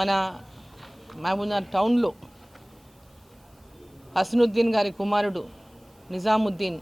మన మహబూబ్నగర్ టౌన్లో హసనుద్దీన్ గారి కుమారుడు నిజాముద్దీన్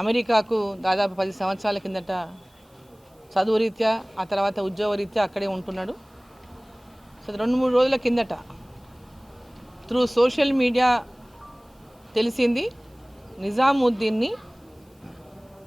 అమెరికాకు దాదాపు పది సంవత్సరాల కిందట చదువు రీత్యా ఆ తర్వాత ఉద్యోగ రీత్యా అక్కడే ఉంటున్నాడు. సో రెండు మూడు రోజుల కిందట త్రూ సోషల్ మీడియా తెలిసింది నిజాముద్దీన్ని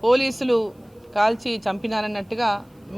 పోలీసులు కాల్చి చంపినారన్నట్టుగా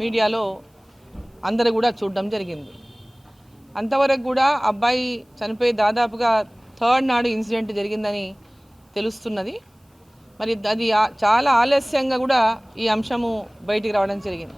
మీడియాలో అందరూ కూడా చూడడం జరిగింది. అంతవరకు కూడా అబ్బాయి చనిపోయి దాదాపుగా థర్డ్ నాడు ఇన్సిడెంట్ జరిగిందని తెలుస్తున్నది. మరి అది చాలా ఆలస్యంగా కూడా ఈ అంశము బయటికి రావడం జరిగింది.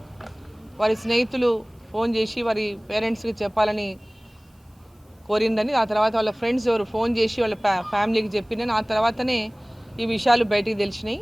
వారి స్నేహితులు ఫోన్ చేసి వారి పేరెంట్స్కి చెప్పాలని కోరిందని ఆ తర్వాత వాళ్ళ ఫ్రెండ్స్ ఎవరు ఫోన్ చేసి వాళ్ళ ఫ్యా ఫ్యామిలీకి చెప్పిందని ఆ తర్వాతనే ఈ విషయాలు బయటికి తెలిసినాయి.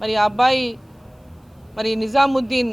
మరి ఆ అబ్బాయి మరి నిజాముద్దీన్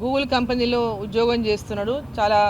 గూగుల్ కంపెనీలో ఉద్యోగం చేస్తున్నాడు. చాలా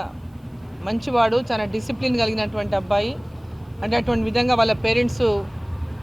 మంచివాడు చాలా డిసిప్లిన్ కలిగినటువంటి అబ్బాయి. అంటే అటువంటి విధంగా వాళ్ళ పేరెంట్స్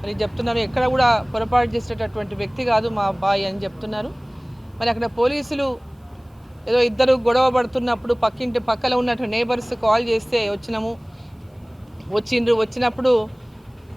మరి చెప్తున్నారు. ఎక్కడ కూడా పొరపాటు చేసేటటువంటి వ్యక్తి కాదు మా అబ్బాయి అని చెప్తున్నారు. మరి అక్కడ పోలీసులు ఏదో ఇద్దరు గొడవ పడుతున్నప్పుడు పక్కింటి పక్కన ఉన్నటువంటి నేబర్స్ కాల్ చేస్తే వచ్చినాము. వచ్చిండ్రు. వచ్చినప్పుడు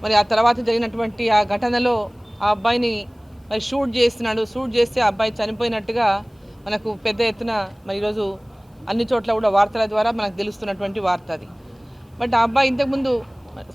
మరి ఆ తర్వాత జరిగినటువంటి ఆ ఘటనలో ఆ అబ్బాయిని మరి షూట్ చేస్తున్నాడు. షూట్ చేస్తే ఆ అబ్బాయి చనిపోయినట్టుగా మనకు పెద్ద ఎత్తున మరి ఈరోజు అన్ని చోట్ల కూడా వార్తల ద్వారా మనకు తెలుస్తున్నటువంటి వార్త అది. బట్ ఆ అబ్బాయి ఇంతకుముందు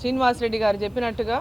శ్రీనివాస్ రెడ్డి గారు చెప్పినట్టుగా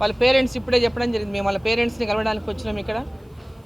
వాళ్ళ పేరెంట్స్ ఇప్పుడే చెప్పడం జరిగింది. మేము వాళ్ళ పేరెంట్స్ని కలవడానికి వచ్చినాం ఇక్కడ.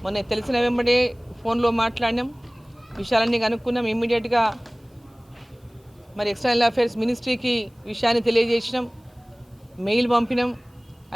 మొన్న తెలిసిన వెంబడే ఫోన్లో మాట్లాడినాం. విషయాలన్నీ కనుక్కున్నాం. ఇమ్మీడియట్గా మరి ఎక్స్టర్నల్ అఫైర్స్ మినిస్ట్రీకి విషయాన్ని తెలియజేసినాం. మెయిల్ పంపినాం.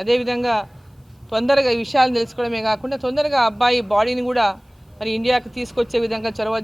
అదేవిధంగా తొందరగా ఈ విషయాలు తెలుసుకోవడమే కాకుండా తొందరగా అబ్బాయి బాడీని కూడా మరి ఇండియాకి తీసుకొచ్చే విధంగా చొరవ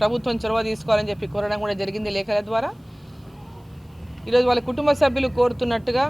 ప్రభుత్వం చొరవ తీసుకోవాలని చెప్పి కోరడం కూడా జరిగింది లేఖల ద్వారా. ఈరోజు వాళ్ళ కుటుంబ సభ్యులు కోరుతున్నట్టుగా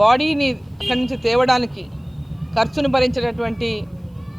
బాడీని అక్కడి నుంచి తేవడానికి ఖర్చును భరించేటటువంటి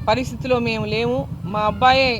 పరిస్థితిలో మేము లేము. మా అబ్బాయే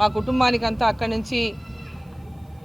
మా కుటుంబానికి అంతా అక్కడి నుంచి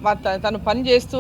మా తను పని చేస్తూ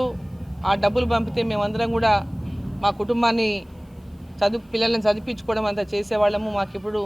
ఆ డబ్బులు పంపితే మేమందరం కూడా మా కుటుంబాన్ని చదువు పిల్లల్ని చదివించుకోవడం అంతా చేసేవాళ్ళము. మాకు ఇప్పుడు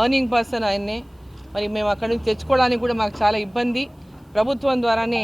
ఎర్నింగ్ పర్సన్ ఆయన్నే. మరి మేము అక్కడి నుంచి తెచ్చుకోవడానికి కూడా మాకు చాలా ఇబ్బంది. ప్రభుత్వం ద్వారానే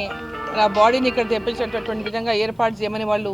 మరి ఆ బాడీని ఇక్కడ తెప్పించేటటువంటి విధంగా ఏర్పాటు చేయమని వాళ్ళు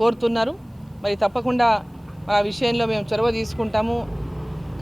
కోరుతున్నారు. మరి తప్పకుండా ఆ విషయంలో మేము చొరవ తీసుకుంటాము.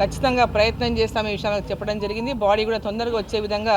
ఖచ్చితంగా ప్రయత్నం చేస్తాము ఈ విషయాన్ని చెప్పడం జరిగింది. బాడీ కూడా తొందరగా వచ్చే విధంగా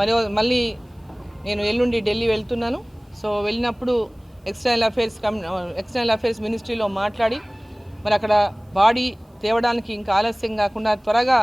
మరి మళ్ళీ నేను ఎల్లుండి ఢిల్లీ వెళ్తున్నాను. సో వెళ్ళినప్పుడు external affairs come external affairs మినిస్ట్రీలో మాట్లాడి మరి అక్కడ బాడీ తేవడానికి ఇంకా ఆలస్యం కాకుండా త్వరగా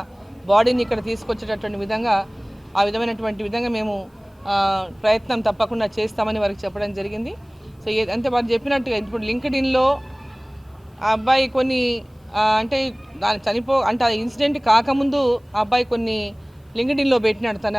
బాడీని ఇక్కడ తీసుకొచ్చేటటువంటి విధంగా ఆ విధమైనటువంటి విధంగా మేము ప్రయత్నం తప్పకుండా చేస్తామని వారికి చెప్పడం జరిగింది. సో అంటే వారు చెప్పినట్టుగా ఇప్పుడు లింక్డ్ఇన్లో ఆ అబ్బాయి కొన్ని అంటే దాని చనిపో అంటే ఆ ఇన్సిడెంట్ కాకముందు ఆ అబ్బాయి కొన్ని లింక్డ్ఇన్లో పెట్టినాడు. తన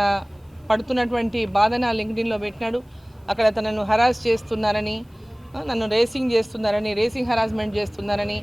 పడుతున్నటువంటి బాధను ఆ లింక్డ్ఇన్లో పెట్టినాడు. అక్కడ తనను హరాస్ చేస్తున్నారని నన్ను రేసింగ్ చేస్తున్నారని రేసింగ్ హరాస్మెంట్ చేస్తున్నారని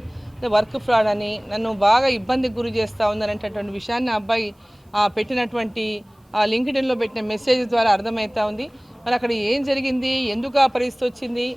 వర్క్ ఫ్రాడ్ అని నన్ను బాగా ఇబ్బందికి గురి చేస్తూ ఉందనేటటువంటి విషయాన్ని ఆ అబ్బాయి ఆ, పెట్టినటువంటి ఆ లింక్డ్ఇన్లో పెట్టిన మెసేజ్ ద్వారా అర్థమవుతా ఉంది. మరి అక్కడ ఏం జరిగింది? ఎందుకు ఆ పరిస్థితి వచ్చింది?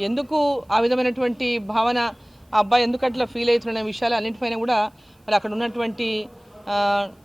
ఎందుకు ఆ విధమైనటువంటి భావన ఆ అబ్బాయి ఎందుకు అట్లా ఫీల్ అవుతున్న విషయాలు అన్నింటిపైన కూడా మరి అక్కడ ఉన్నటువంటి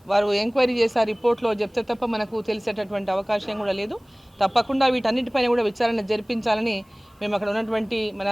వారు ఎంక్వైరీ చేసే రిపోర్ట్లో చెప్తే తప్ప మనకు తెలిసేటటువంటి అవకాశం కూడా లేదు. తప్పకుండా వీటన్నిటిపైన కూడా విచారణ జరిపించాలని మేము అక్కడ ఉన్నటువంటి మన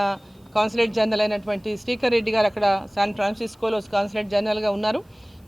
కాన్సులేట్ జనరల్ అయినటువంటి శ్రీకర్ రెడ్డి గారు అక్కడ శాన్ ఫ్రాన్సిస్కోలో కాన్సులేట్ జనరల్గా ఉన్నారు.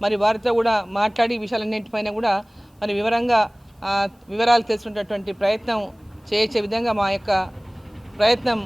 మరి వారితో కూడా మాట్లాడి విషయాలన్నింటిపైన కూడా మరి వివరంగా వివరాలు తెలుసుకునేటటువంటి ప్రయత్నం చేయించే విధంగా మా యొక్క ప్రయత్నం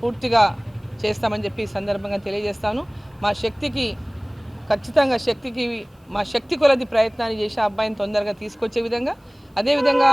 పూర్తిగా చేస్తామని చెప్పి సందర్భంగా తెలియజేస్తాను. మా శక్తికి ఖచ్చితంగా శక్తికి మా శక్తి కొలది ప్రయత్నాన్ని చేసి ఆ అబ్బాయిని తొందరగా తీసుకొచ్చే విధంగా అదేవిధంగా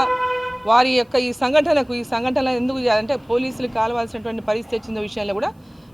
వారి యొక్క ఈ సంఘటనకు ఈ సంఘటన ఎందుకు చేయాలంటే పోలీసులు కావాల్సినటువంటి పరిస్థితి వచ్చిన విషయంలో కూడా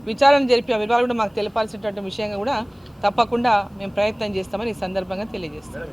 విచారణ జరిపి ఆ వివరాలు కూడా మాకు తెలపాల్సినటువంటి విషయంగా కూడా తప్పకుండా మేము ప్రయత్నం చేస్తామని ఈ సందర్భంగా తెలియజేస్తాం.